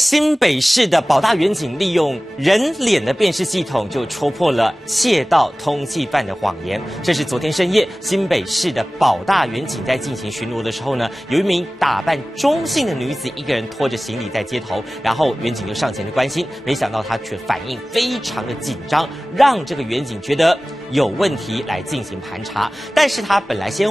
新北市的保大远景利用人脸的辨识系统，就戳破了窃盗通缉犯的谎言。这是昨天深夜，新北市的保大远景在进行巡逻的时候呢，有一名打扮中性的女子，一个人拖着行李在街头，然后远景就上前的关心，没想到她却反应非常的紧张，让这个远景觉得有问题来进行盘查。但是他本来先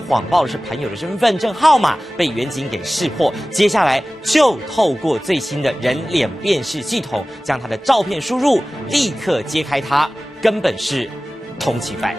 谎报的是朋友的身份证号码，被远警给识破，接下来就透过最新的人。脸辨识系统将他的照片输入，立刻揭开他根本是通缉犯。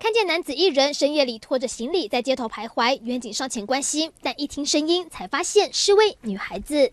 看见男子一人深夜里拖着行李在街头徘徊，远警上前关心，但一听声音才发现是位女孩子。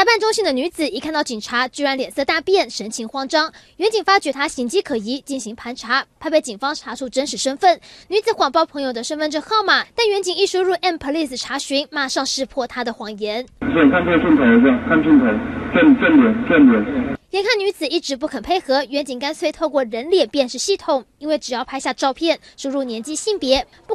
打扮中性的女子一看到警察，居然脸色大变，神情慌张。远警发觉她形迹可疑，进行盘查，怕被警方查出真实身份。女子谎报朋友的身份证号码，但远警一输入 M Police 查询，马上识破她的谎言。所以看这个镜头，看镜头，正正脸，正脸。眼看女子一直不肯配合，远警干脆透过人脸辨识系统，因为只要拍下照片，输入年纪、性别，不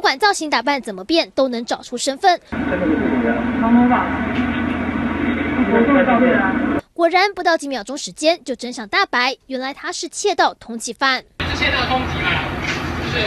管造型打扮怎么变，都能找出身份。这个是谁呀？长头发。果然，不到几秒钟时间就真相大白，原来他是窃盗通缉犯。是窃盗通缉嘛？就是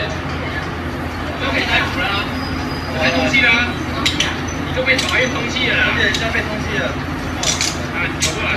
都可以逮捕了啊！被通缉了，你都被法院通缉了，而且要被通缉了。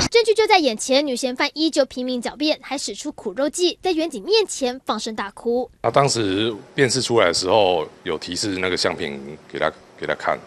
证据就在眼前，女嫌犯依旧拼命狡辩，还使出苦肉计，在远景面前放声大哭。他当时辨识出来的时候，有提示那个相片给他给他看，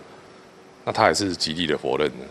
那他还是极力的否认的。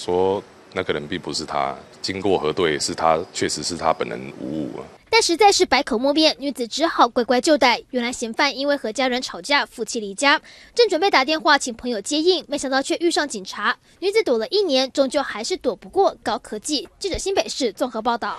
说那个人并不是他，经过核对是他，确实是他本人无误啊。但实在是百口莫辩，女子只好乖乖就待。原来嫌犯因为和家人吵架，负气离家，正准备打电话请朋友接应，没想到却遇上警察。女子躲了一年，终究还是躲不过高科技。记者新北市综合报道。